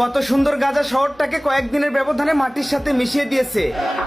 কত সুন্দর গাজা শহরটাকে কয়েকদিনের ব্যবধানে মাটির সাথে মিশিয়ে দিয়েছে।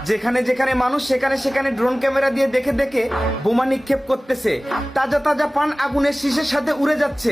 যেখানে যেখানে মানুষ, সেখানে সেখানে ড্রোন ক্যামেরা দিয়ে দেখে দেখে বোমা নিক্ষেপ করতেছে। তাজা তাজা পান আগুনের শীষের সাথে উড়ে যাচ্ছে।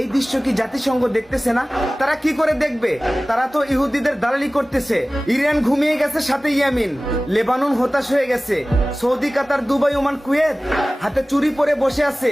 এই দৃশ্য কি জাতিসংঘ দেখতেছে না? তারা কি করে দেখবে? তারা তো ইহুদিদের দালালি করতেছে। ইরান ঘুমিয়ে গেছে সাথে ইয়ামিন। লেবানন হতাশ হয়ে গেছে। Saudi, Qatar, Dubai, Oman, Kuwait হাতে চুরি পরে বসে আছে।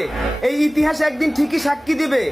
এই ইতিহাস একদিন ঠিকই সাক্ষী দিবে।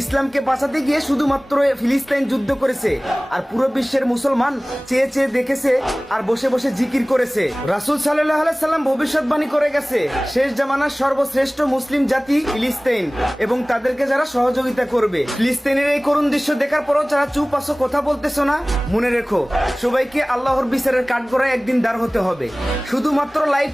ইসলামকে বাঁচাতে গিয়ে শুধুমাত্র ফিলিস্তাইন যুদ্ধ করেছে। আর পুরো বিশ্বের মুসলমান চেয়ে চেয়ে দেখেছে আর বসে বসে জিকির করেছে। রাসুল সাল্লাম ভবিষ্যৎবাণী করে গেছে, শেষ জামানার সর্বশ্রেষ্ঠ মুসলিম জাতি ফিলিস্তিন এবং তাদেরকে যারা সহযোগিতা করবে। ফিলিস্তিনের এই করুণ দৃশ্য দেখার পরও যারা চুপ আসো কথা বলতেছো না। মনে রেখো, সবাইকে আল্লাহর বিচারের কাঠগড়ায় একদিন দাঁড় হতে হবে। শুধুমাত্র লাইক,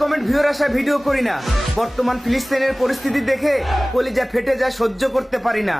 কমেন্ট, ভিউর আসা ভিডিও করি না। বর্তমান ফিলিস্তিনের পরিস্থিতি দেখে কলিজা ফেটে যায়, সহ্য করতে পারি না।